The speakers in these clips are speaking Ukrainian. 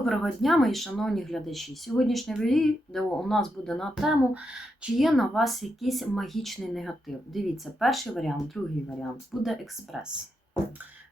Доброго дня, мої шановні глядачі. Сьогоднішнє відео у нас буде на тему, чи є на вас якийсь магічний негатив. Дивіться, перший варіант, другий варіант буде експрес.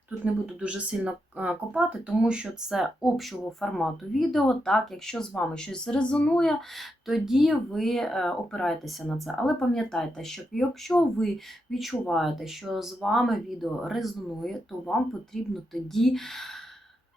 Тут не буду дуже сильно е, копати, тому що це общого формату відео. Так, якщо з вами щось резонує, тоді ви е, опираєтеся на це. Але пам'ятайте, що якщо ви відчуваєте, що з вами відео резонує, то вам потрібно тоді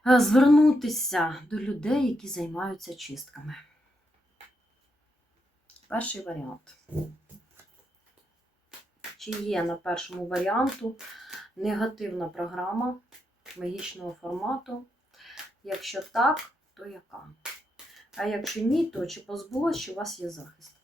звернутися до людей, які займаються чистками. Перший варіант. Чи є на першому варіанту негативна програма магічного формату? Якщо так, то яка? А якщо ні, то чи позбулось, що у вас є захист?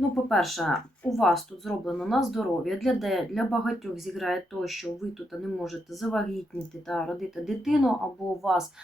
Ну, по-перше, у вас тут зроблено на здоров'я. Для, для багатьох зіграє то, що ви тут не можете завагітніти та родити дитину, або у вас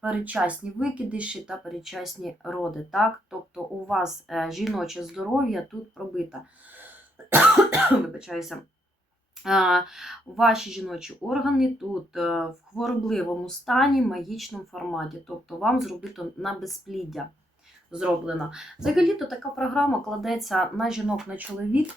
передчасні викидиші та передчасні роди. Так? Тобто у вас е, жіноче здоров'я тут пробите. Вибачаюся. Ваші жіночі органи тут е, в хворобливому стані, магічному форматі. Тобто вам зробито на безпліддя зроблено. Взагалі-то така програма кладеться на жінок, на чоловік,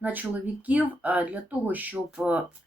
на чоловіків е, для того, щоб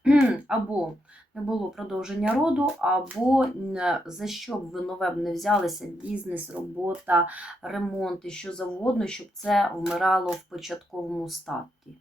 е, або не було продовження роду, або е, за що б ви нове б не взялися, бізнес, робота, ремонт і що завгодно, щоб це вмирало в початковому статі,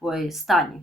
ой, стані.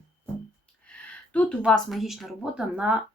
Тут у вас магічна робота на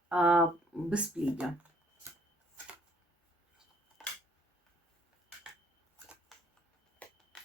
безпліддя.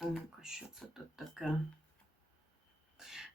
Ну-ка, що це тут таке?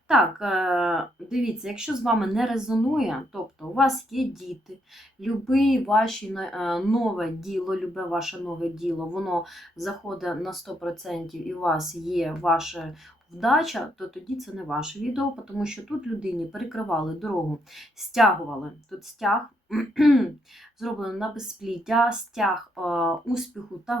Так, е, дивіться, якщо з вами не резонує, тобто у вас є діти, любе ваше нове діло, любе ваше нове діло, воно заходить на 100% і у вас є ваша вдача, то тоді це не ваше відео, тому що тут людині перекривали дорогу, стягували. Тут стяг зроблено на безпліття, стяг е, успіху та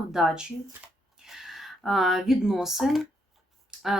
вдачі відносин.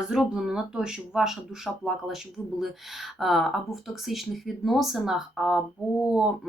Зроблено на те, щоб ваша душа плакала, щоб ви були або в токсичних відносинах, або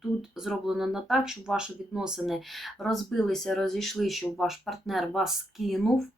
тут зроблено на так, щоб ваші відносини розбилися, розійшли, щоб ваш партнер вас кинув,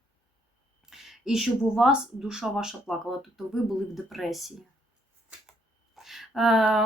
і щоб у вас душа ваша плакала, тобто ви були в депресії.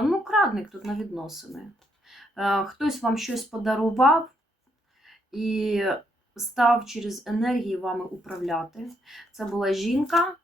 Ну, крадник тут на відносини. Хтось вам щось подарував і став через енергії вами управляти. Це була жінка,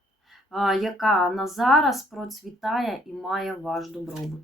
яка на зараз процвітає і має ваш добробут.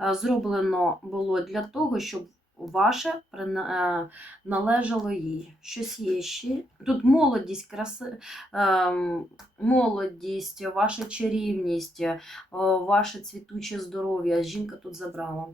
Е, Зроблено було для того, щоб ваше е, належало їй. Щось є ще. Тут молодість, краси, ем, молодість, ваша чарівність, е, ваше цвітуче здоров'я. Жінка тут забрала.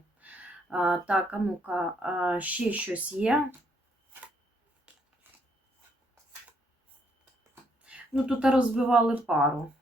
Так, а ну-ка, ще щось є. Ну, тут розбивали пару.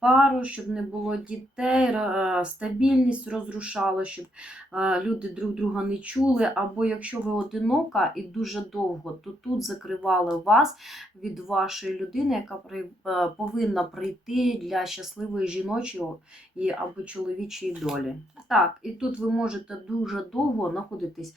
Пару, щоб не було дітей, е, стабільність розрушала, щоб е, люди друг друга не чули. Або якщо ви одинока і дуже довго, то тут закривали вас від вашої людини, яка е, повинна прийти для щасливої жіночої і або чоловічої долі. Так, і тут ви можете дуже довго знаходитись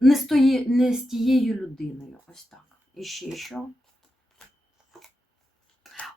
не з тією людиною. Ось так. І ще що?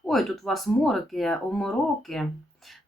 Ой, тут у вас мороки, омороки.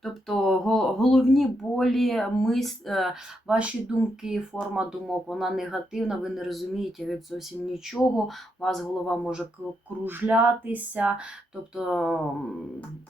Тобто головні болі, мис, е, ваші думки, форма думок, вона негативна, ви не розумієте від зовсім нічого. У вас голова може кружлятися, тобто,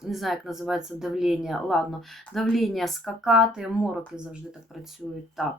не знаю, як називається давлення. Ладно, давлення скакати, мороки завжди так працюють. Так.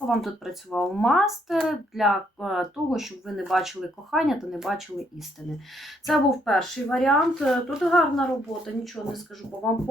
Ну, Вам тут працював мастер для е, того, щоб ви не бачили кохання та не бачили істини. Це був перший варіант. Е, Тут гарна робота, нічого не скажу, бо вам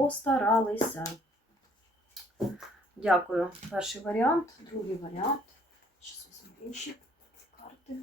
постаралися. Дякую. Перший варіант, другий варіант. Зараз візьму інші карти.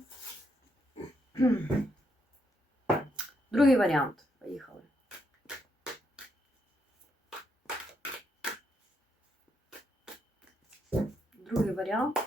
Другий варіант. Поїхали. Другий варіант.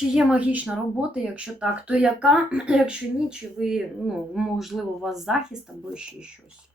Чи є магічна робота? Якщо так, то яка? Якщо ні, чи ви, ну, можливо, у вас захист або ще щось.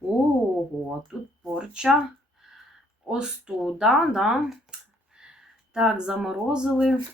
Ого, тут порча. Остуда, да. Так, заморозили.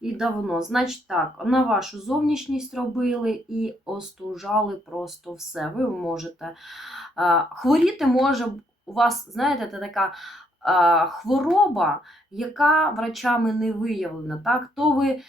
І давно. Значить так, на вашу зовнішність робили і остужали просто все. Ви можете. Хворіти може у вас, знаєте, це така хвороба, яка врачами не виявлена. Так? То ви,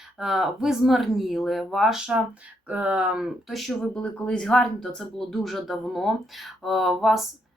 ви змарніли, ваша, е, то, що ви були колись гарні, то це було дуже давно. А, вас Е,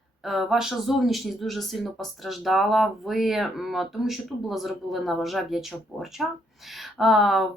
Ваша зовнішність дуже сильно постраждала, ви, тому що тут була зроблена жаб'яча порча.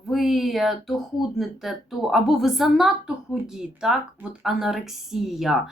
Ви то худнете, то або ви занадто худі, так? От анорексія,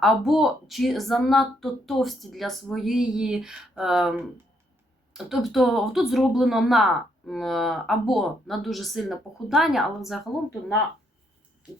або чи занадто товсті для своєї. ем, Тобто тут зроблено на або на дуже сильне похудання, але загалом то на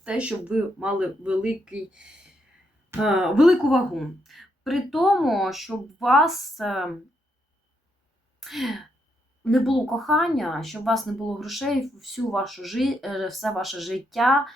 те, щоб ви мали великий, е, велику вагу. При тому, щоб вас е, не було кохання, щоб у вас не було грошей, всю вашу жи... е, все ваше життя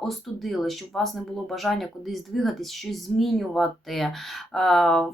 остудили, щоб у вас не було бажання кудись двигатись, щось змінювати,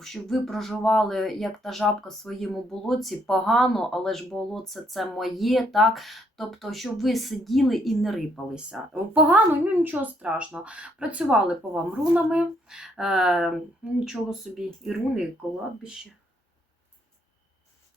щоб ви проживали як та жабка в своєму болоці погано, але ж болоце це моє, так? Тобто, щоб ви сиділи і не рипалися. Погано, ну нічого страшного. Працювали по вам рунами. Е, нічого собі, і руни, і кладбище.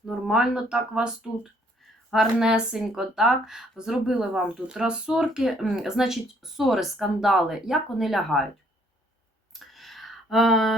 Нормально так вас тут. Гарнесенько, так. Зробили вам тут розсорки. Значить, сори, скандали, як вони лягають.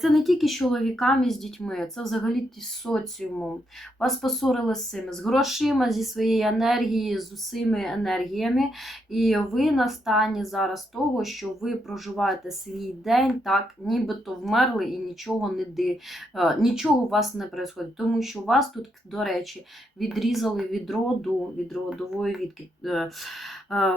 Це не тільки з чоловіками, з дітьми, це взагалі з соціумом. Вас посорили з цими, з грошима, зі своєю енергією, з усіми енергіями. І ви на стані зараз того, що ви проживаєте свій день, так, нібито вмерли і нічого не ди, е, нічого у вас не відбувається. Тому що вас тут, до речі, відрізали від роду, від родової відки. Е, е,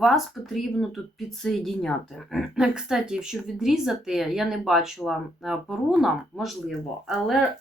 Вас потрібно тут підсоєдіняти. Кстати, щоб відрізати, я не бачила по рунам, можливо, але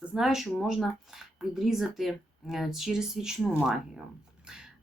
знаю, що можна відрізати е, через свічну магію.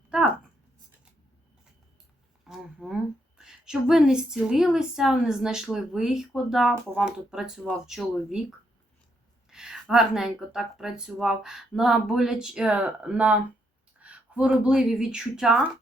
Так. Угу. Щоб ви не зцілилися, не знайшли виходу, бо вам тут працював чоловік. Гарненько так працював. На, боляч... е, на хворобливі відчуття, е,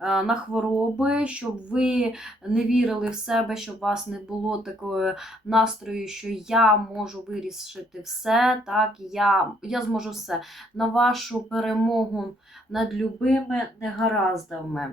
на хвороби, щоб ви не вірили в себе, щоб у вас не було такого настрою, що я можу вирішити все, так, я, я зможу все. На вашу перемогу над любими негараздами.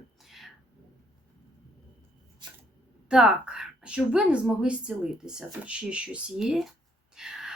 Так, щоб ви не змогли зцілитися. Тут ще щось є.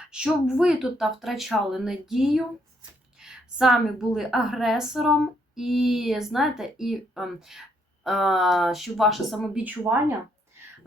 Щоб ви тут втрачали надію, самі були агресором, і, знаєте, і щоб ваше самобічування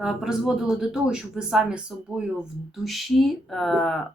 е, призводило до того, щоб ви самі з собою в душі е,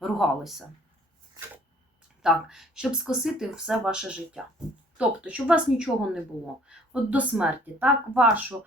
ругалися. Так, щоб скосити все ваше життя. Тобто, щоб у вас нічого не було. От до смерті, так, вашу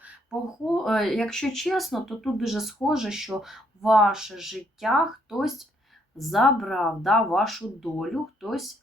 е, якщо чесно, то тут дуже схоже, що ваше життя хтось забрав, да, вашу долю, хтось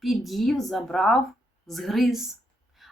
підів, забрав, згриз,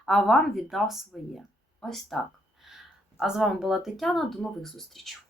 а вам віддав своє. Ось так. А з вами була Тетяна. До нових зустрічей.